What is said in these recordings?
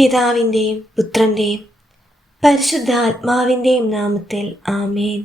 പിതാവിന്റെയും പുത്രന്റെയും പരിശുദ്ധാത്മാവിന്റെയും നാമത്തിൽ ആമേൻ.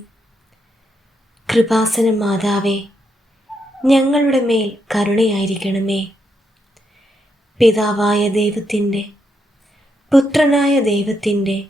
കൃപാസന മാതാവേ ഞങ്ങളുടെ മേൽ കരുണയായിരിക്കണമേ. പിതാവായ ദൈവത്തിന്റെ പുത്രനായ ദൈവത്തിന്റെ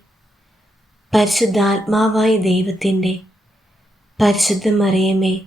പരിശുദ്ധാത്മാവായ ദൈവത്തിന്റെ പരിശുദ്ധ മറിയമേ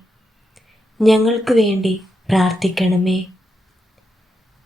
ഞങ്ങൾക്ക് വേണ്ടി പ്രാർത്ഥിക്കണമേ.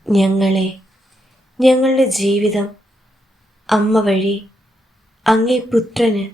ഞങ്ങളെ ഞങ്ങളുടെ ജീവിതം അമ്മ വഴി അങ്ങേ പുത്രന്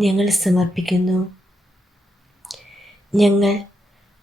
ഞങ്ങൾ സമർപ്പിക്കുന്നു. ഞങ്ങൾ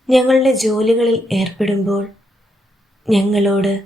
ഞങ്ങളുടെ ജോലികളിൽ ഏർപ്പെടുമ്പോൾ ഞങ്ങളോട്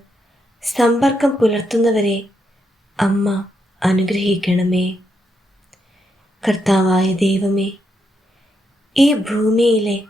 സമ്പർക്കം പുലർത്തുന്നവരെ അമ്മ അനുഗ്രഹിക്കണമേ. കർത്താവായ ദൈവമേ ഈ ഭൂമിയിലെ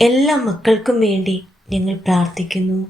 എല്ലാ മക്കൾക്കും വേണ്ടി ഞങ്ങൾ പ്രാർത്ഥിക്കുന്നു.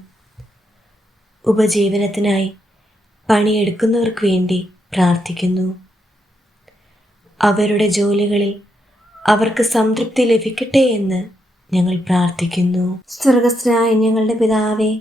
ഉപജീവനത്തിനായി പണിയെടുക്കുന്നവർക്ക് വേണ്ടി പ്രാർത്ഥിക്കുന്നു. അവരുടെ ജോലികളിൽ അവർക്ക് സംതൃപ്തി ലഭിക്കട്ടെ എന്ന് ഞങ്ങൾ പ്രാർത്ഥിക്കുന്നു. സ്വർഗസ്ഥനായ ഞങ്ങളുടെ പിതാവേ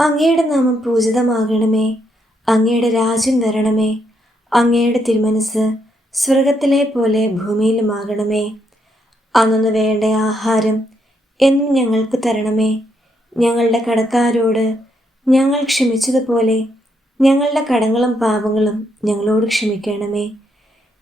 അങ്ങയുടെ നാമം പൂജിതമാകണമേ. അങ്ങയുടെ രാജ്യം വരണമേ. അങ്ങയുടെ തിരുമനസ് സ്വർഗത്തിലെ പോലെ ഭൂമിയിലുമാകണമേ. അന്നു വേണ്ട ആഹാരം എന്നും ഞങ്ങൾക്ക് തരണമേ. ഞങ്ങളുടെ കടക്കാരോട് ഞങ്ങൾ ക്ഷമിച്ചതുപോലെ ഞങ്ങളുടെ കടങ്ങളും പാപങ്ങളും ഞങ്ങളോട് ക്ഷമിക്കണമേ.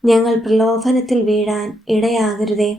ഞങ്ങൾ പ്രലോഭനത്തിൽ വീഴാൻ ഇടയാകരുതേ.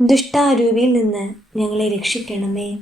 ദുഷ്ടാരൂപിയിൽ നിന്ന് ഞങ്ങളെ രക്ഷിക്കണമേ.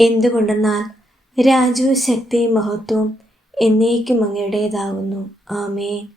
എന്തുകൊണ്ടെന്നാൽ രാജു ശക്തി മഹത്വം എന്നേക്കും അങ്ങയുടേതാകുന്നു. ആമേ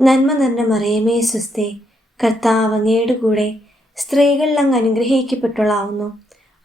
നന്മ നന്മ മറിയമേ സ്വസ്തി കർത്താവ് അങ്ങയുടെ കൂടെ സ്ത്രീകളിൽ അങ്ങ് അനുഗ്രഹിക്കപ്പെട്ടവളാവുന്നു.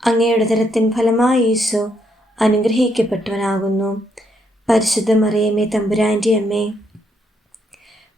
അങ്ങയുടെ തരത്തിൻ ഫലമായി ഈശോ അനുഗ്രഹിക്കപ്പെട്ടവനാകുന്നു. പരിശുദ്ധ മറിയമ്മേ തമ്പുരാന്റെ അമ്മേ.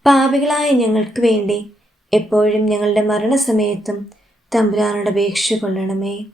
പാപികളായ ഞങ്ങൾക്ക് വേണ്ടി എപ്പോഴും ഞങ്ങളുടെ മരണസമയത്തും തമ്പുരാനോട് അപേക്ഷ കൊള്ളണമേ.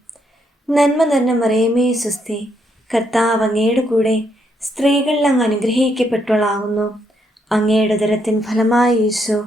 നന്മ നിറഞ്ഞ മറിയമ്മേ സുസ്തി കർത്താവ് അങ്ങയുടെ കൂടെ സ്ത്രീകളിൽ അങ്ങ് അനുഗ്രഹിക്കപ്പെട്ടവളാകുന്നു. അങ്ങയുടെ ദരത്തിൻ ഫലമായ യേശു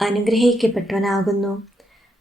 അനുഗ്രഹിക്കപ്പെട്ടവനാകുന്നു.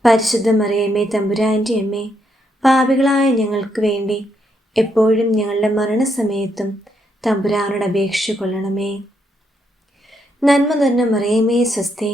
പരിശുദ്ധ മറിയമ്മേ തമ്പുരാന്റെ അമ്മേ പാപികളായ ഞങ്ങൾക്ക് വേണ്ടി എപ്പോഴും ഞങ്ങളുടെ മരണസമയത്തും തമ്പുരാനോട് അപേക്ഷ കൊള്ളണമേ. നന്മ തന്നെ മറിയമേ സ്വസ്തി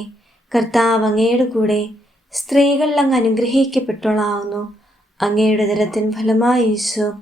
കർത്താവ് അങ്ങയുടെ കൂടെ സ്ത്രീകളിൽ അങ്ങ് അനുഗ്രഹിക്കപ്പെട്ടോളാവുന്നു അങ്ങയുടെ തരത്തിൻ ഫലമായി ഈശോ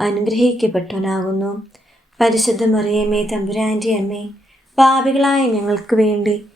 അനുഗ്രഹിക്കപ്പെട്ടവനാകുന്നു. പരിശുദ്ധ മറിയമേ തമ്പുരാന്റെ അമ്മേ പാപികളായ ഞങ്ങൾക്ക് വേണ്ടി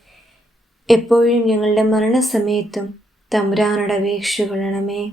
എപ്പോഴും ഞങ്ങളുടെ മരണസമയത്തും തമ്പുരാനോട് അപേക്ഷ കൊള്ളണമേ.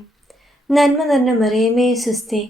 നന്മ തന്നെ മറിയമേ സ്വസ്തി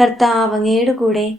കർത്താവ് അങ്ങയുടെ കൂടെ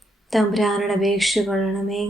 തമ്പുരാനോട് അപേക്ഷ കൊള്ളണമേ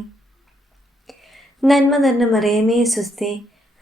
നന്മ തന്നെ മറിയമേ സ്വസ്തി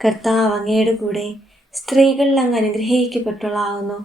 കർത്താവ് അങ്ങയുടെ കൂടെ സ്ത്രീകളിൽ അങ്ങ് അനുഗ്രഹിക്കപ്പെട്ടവളാകുന്നു.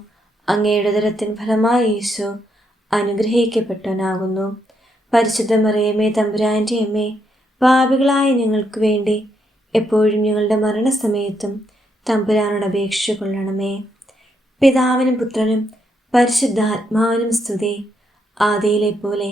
അങ്ങയുടെ ഉദരത്തിൻ ഫലമായി യേശു അനുഗ്രഹിക്കപ്പെട്ടവനാകുന്നു. പരിശുദ്ധ മറിയമേ തമ്പുരാന്റെ അമ്മേ പാപികളായ ഞങ്ങൾക്ക് വേണ്ടി എപ്പോഴും ഞങ്ങളുടെ മരണസമയത്തും തമ്പുരാനോട് അപേക്ഷ കൊള്ളണമേ പിതാവിനും പുത്രനും പരിശുദ്ധാത്മാവിനും സ്തുതി. ആദിയിലെ പോലെ